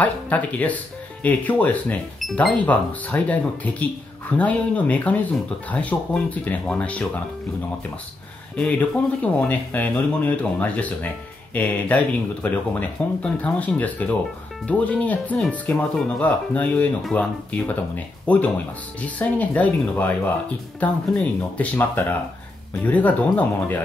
はい、立木です、えー、今日はですね、ダイバーの最大の敵、船酔いのメカニズムと対処法についてね、お話ししようかなというふうに思っています。えー、旅行の時もね、え乗り物酔いとかも同じですよね。えー、ダイビングとか旅行もね、本当に楽しいんですけど、同時にね、常につけまとうのが船酔いへの不安っていう方もね、多いと思います。実際にね、ダイビングの場合は、一旦船に乗ってしまったら、揺れがどんなものであ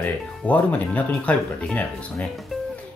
れ、終わるまで港に帰ることはできないわけですよね。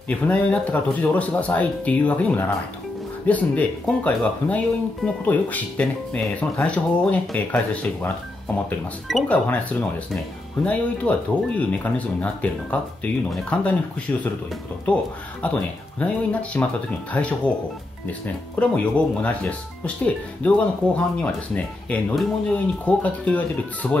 で、船酔いになったから途中で降ろしてくださいっていうわけにもならないと。ですんで、今回は船酔いのことをよく知ってね、え、その対処法をね、え、解説していこうかなと思っております。今回お話しするのはですね、船酔いとはどういうメカニズムになっているのかっていうのをね、簡単に復習するということと、あとね、船酔いになってしまった時の対処方法ですね。これはもう予防も同じです。そして動画の後半にはですね、え、乗り物酔いに効果的と言われているツボ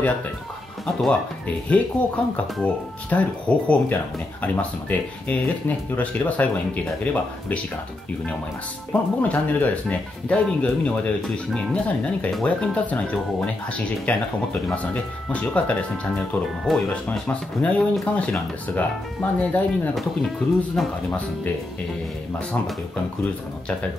であったりとか、あとは、えー、平行感覚を鍛える方法みたいなのもね、ありますので、えー、ぜひね、よろしければ最後まで見ていただければ嬉しいかなというふうに思います。この僕のチャンネルではですね、ダイビングや海の話題を中心に皆さんに何かお役に立つような情報をね、発信していきたいなと思っておりますので、もしよかったらですね、チャンネル登録の方よろしくお願いします。船酔いに関してなんですが、まあね、ダイビングなんか特にクルーズなんかありますんで、えー、まあ3泊4日のクルーズとか乗っちゃったりと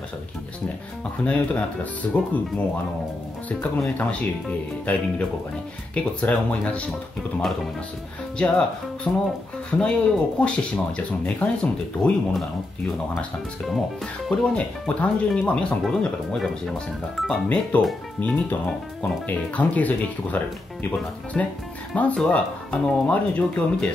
かした時にですね、まあ、船酔いとかになったらすごくもうあのせっかくのね、楽しい、えー、ダイビング旅行がね、結構辛い思いになってしまうということもあるると思います。じゃあその船酔いを起こしてしまうじゃあそのメカニズムってどういうものなのっていうようなお話なんですけどもこれはねもう単純に、まあ、皆さんご存知の方も多いかもしれませんが、まあ、目と耳とのこの、えー、関係性で引き起こされるということになってますね。まずはあの周りの状況を見てで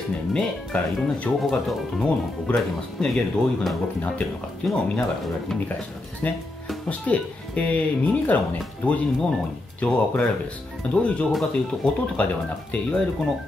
すね目からいろんな情報がど脳の方に送られています。いわゆるどういうふうな動きになっているのかっていうのを見ながら理解するわけですね。そして、えー、耳からもね同時に脳の方に情報が送られるわけです。どういう情報かというと音とかではなくていわゆるこの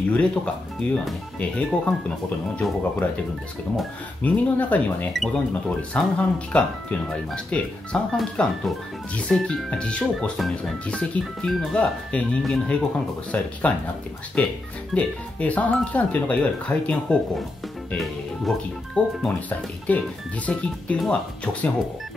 揺れとかいうようなね、え平行感覚のことにも情報が送られてるんですけども、耳の中にはね、ご存知の通り三半規管っていうのがありまして、三半規管と耳石、自小骨ともいうんですがね、耳石っていうのが、え人間の平行感覚を伝える器官になってまして、で、え三半規管っていうのがいわゆる回転方向の、え動きを脳に伝えていて、耳石っていうのは直線方向。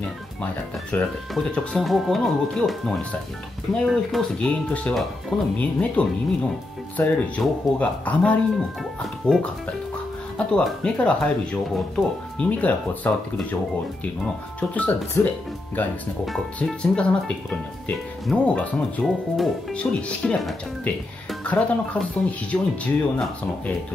ね、前だったり後ろだったりこういった直線方向の動きを脳に伝えていると。船酔いを引き起こす原因としてはこの目と耳の伝えられる情報があまりにもあと多かったりとか。あとは目から入る情報と耳からこう伝わってくる情報っていうののちょっとしたズレがですねこう積み重なっていくことによって脳がその情報を処理しきれなくなっちゃって体の活動に非常に重要なその、えーと、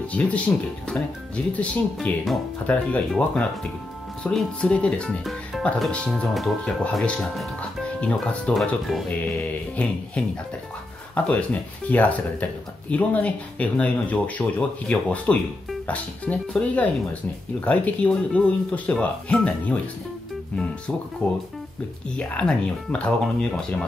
自律神経っていうんですかね。自律神経の働きが弱くなってくる。それにつれてですね、まあ、例えば心臓の動悸がこう激しくなったりとか胃の活動がちょっと、えー、変変になったりとかあとはですね冷や汗が出たりとかいろんなね船酔いの蒸気症状を引き起こすというらしいんですね。それ以外にもですね外的要因としては変な匂いですね、うん、すごくこう嫌な匂い、まあ、タバコの匂いかもしれま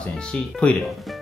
せんしトイレの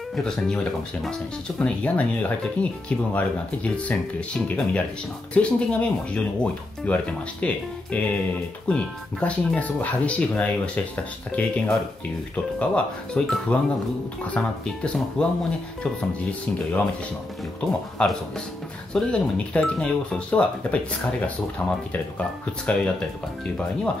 ひょっとした匂いだかもしれませんし、ちょっとね、嫌な匂いが入った時に気分が悪くなって自律神経神経が乱れてしまう。精神的な面も非常に多いと言われてまして、えー、特に昔にね、すごく激しい船酔いをしたした経験があるっていう人とかは、そういった不安がぐーっと重なっていって、その不安もね、ちょっとその自律神経を弱めてしまうということもあるそうです。それ以外にも肉体的な要素としては、やっぱり疲れがすごく溜まっていたりとか、二日酔いだったりとかっていう場合には、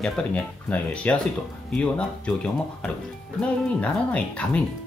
やっぱりね、船酔いしやすいというような状況もある船酔いにならないために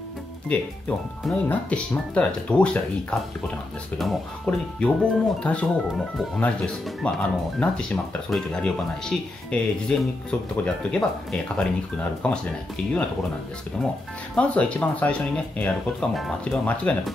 ででもこのようになってしまったらじゃあどうしたらいいかっていうことなんですけどもこれ、ね、予防も対処方法もほぼ同じです、まあ、あのなってしまったらそれ以上やりようがないし、えー、事前にそういったことやっておけば、えー、かかりにくくなるかもしれないっていうようなところなんですけどもまずは一番最初にねやることがもう間違いなく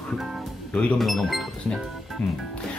酔い止めを飲むってことですね。うん、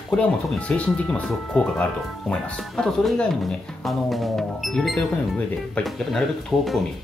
これはもう特に精神的にもすごく効果があると思います。あとそれ以外にもね、あのー、揺れてる船の上でやっぱりやっぱりなるべく遠くを見る、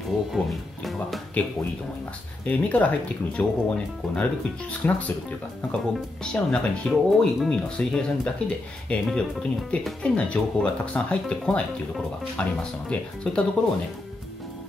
遠くを見るっていうのが結構いいと思います、えー、目から入ってくる情報をねこうなるべく少なくするっていうかなんかこう視野の中に広い海の水平線だけで、えー、見ておくことによって変な情報がたくさん入ってこないっていうところがありますのでそういったところをね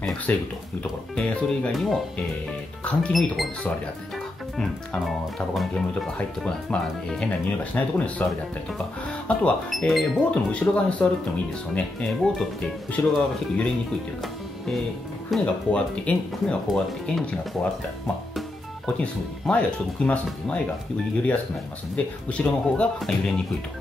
え防ぐというところ、えそれ以外にも、えー、換気のいいところに座るであったりとかうん、あのタバコの煙とか入ってこない、まあえー、変な匂いがしないところに座るであったりとかあとは、えー、ボートの後ろ側に座るってもいいですよね、えー、ボートって後ろ側が結構揺れにくいというか、え船がこうあって船がこうあってエンジンがこうあったら、まあ、こっちに進む前がちょっと浮きますので前が揺れやすくなりますので後ろの方が揺れにくいと。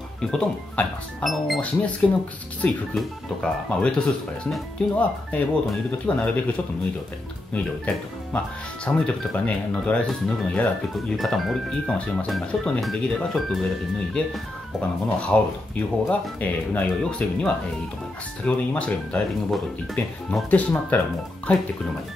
いうこともあります。あの、締め付けのきつい服とか、まあ、ウェットスーツとかですね、っていうのは、えー、ボートにいるときはなるべくちょっと脱いでおいたりと、脱いでおいたりとか、まあ、寒い時とかね、あのドライスーツ脱ぐの嫌だっていう方もいいかもしれませんが、ちょっとね、できればちょっと上だけ脱いで、他のものを羽織るという方が、えー、船酔いを防ぐには、えー、いいと思います。先ほど言いましたけども、ダイビングボートっていっぺん乗ってしまったらもう帰ってくるまで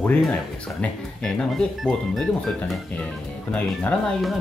降りれないわけですからね、えー、なのでボートの上でもそういったね、えー、船酔いにならないような、え、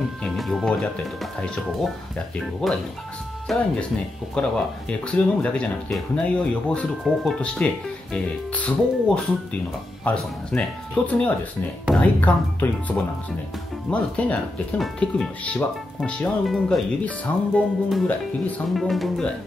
予防であったりとか対処法をやっていくことがいいと思います。さらにですねここからは、えー、薬を飲むだけじゃなくて船酔いを予防する方法として、えー、ツボを押すっていうのがあるそうなんですね。一つ目はですね内観というツボなんですね。まず手じゃなくて手の手首のシワこのシワの部分から指3本分ぐらい指3本分ぐらい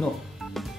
の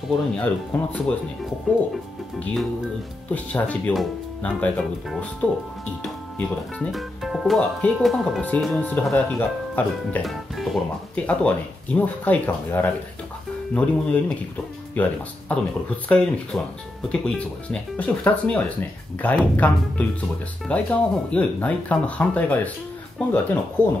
ところにあるこのツボですね。ここをぎゅーっと78秒何回かぐっと押すといいということなんですね。ここは平行感覚を正常にする働きがあるみたいなところもあってあとはね胃の不快感を和らげたりとか乗り物用にも効くと言われます。あとねこれ二日酔いにも効くそうなんですよ。結構いいツボですね。そして2つ目はですね外観というツボです。外観はもういわゆる内観の反対側です。今度は手の甲の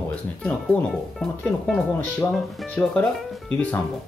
方ですね。手の甲の方。この手の甲の方のシワのシワから指3本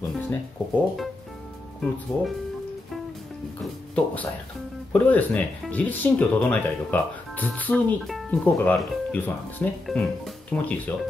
分ですね。ここをこのツボをぐっと押さえると。これはですね自律神経を整えたりとか頭痛に効果があるというそうなんですね。うん。気持ちいいですよ。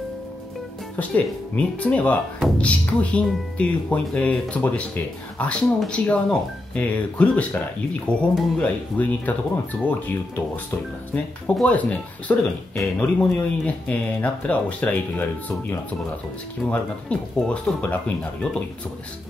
そして3つ目は蓄品っていうポイント、えー、ツボでして足の内側の、えー、くるぶしから指5本分ぐらい上に行ったところのツボをギュッと押すということなんですね。ここはですねストレートに、えー、乗り物用に、ねえー、なったら押したらいいと言われるようなツボだそうです。気分悪くなった時にここを押すとこ楽になるよというツボです。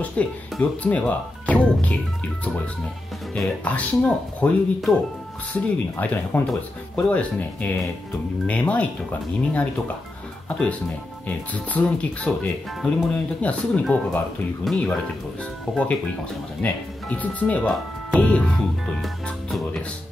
そして4つ目は胸径っていうツボですね、えー、足の小指と薬指の間のへこのところです。これはですね、えー、っとめまいとか耳鳴りとかあとですね、えー、頭痛に効くそうで乗り物の時にはすぐに効果があるというふうに言われているそうです。ここは結構いいかもしれませんね。5つ目は A 風というツボです。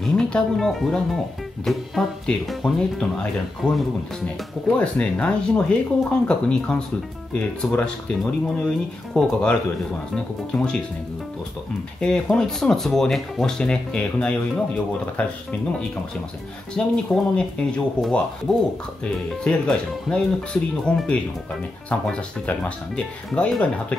耳たぶの裏の出っ張っている骨との間のくぼみの部分ですね。ここはですね内耳の平行感覚に関する、えー、ツボらしくて乗り物用に効果があると言われているそうなんですね。ここ気持ちいいですねぐーっと押すと、うん。えー、この5つのツボをね押してね、えー、船酔いの予防とか対処してみるのもいいかもしれません。ちなみにここのねえ情報は某、えー、製薬会社の船酔いの薬のホームページの方からね参考にさせていただきましたんで概要欄に貼ってお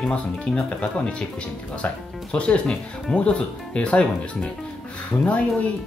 きますので気になった方はねチェックしてみてください。そしてですねもう一つ、え最後にですね船酔い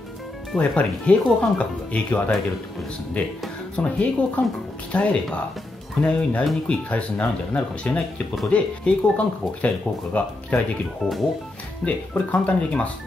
はやっぱり、平行感覚が影響を与えてるということですのでその平行感覚を鍛えれば船酔いになりにくい体質になるんじゃなるかもしれないということで平行感覚を鍛える効果が期待できる方法。でこれ簡単にできます。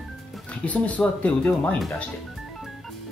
椅子に座って腕を前に出して。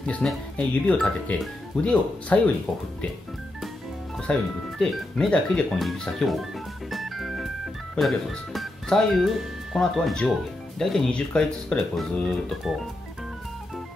ですね。指を立てて腕を左右にこう振って。左右に振って目だけでこの指先をこれだけそうです。左右この後は上下。大体20回ずつくらいこうずっとこ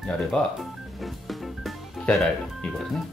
うやれば鍛えられるということですね。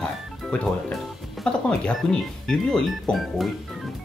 はい、こういった方だったりとか。またこの逆に指を1本こう、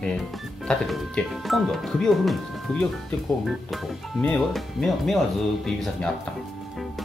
えー、立てておいて今度は首を振るんですね。首を振ってこうぐっとこう目を目目はずっと指先にあった。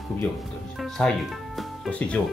首を振ってる左右そして上下。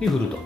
で振ると、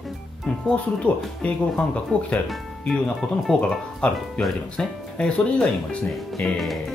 うん、こうすると平行感覚を鍛えるというようなことの効果があると言われてるんですね、えー、それ以外にもですね、え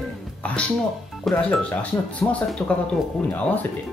ー、足のこれ足だとして足のつま先とかかとをこういうふうに合わせてこ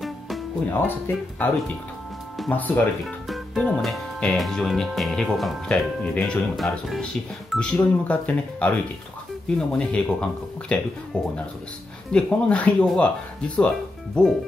ういうふうに合わせて歩いていくと。まっすぐ歩いていくと。いうのもね、えー、非常にね、えー、平行感覚を鍛える練習にもなるそうですし後ろに向かってね歩いていくとかというのもね平行感覚を鍛える方法になるそうです。でこの内容は実は某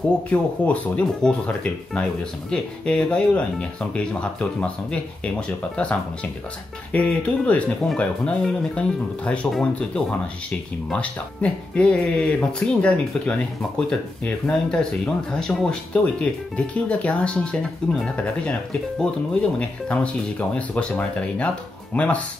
公共放送でも放送されている内容ですので、えー、概要欄にね、そのページも貼っておきますので、えー、もしよかったら参考にしてみてください。えー、ということでですね、今回は船酔いのメカニズムと対処法についてお話ししていきました。ね、えー、まあ、次にダイビング行くときはね、まあ、こういった、えー、船酔いに対するいろんな対処法を知っておいて、できるだけ安心してね、海の中だけじゃなくて、ボートの上でもね、楽しい時間をね、過ごしてもらえたらいいなと思います。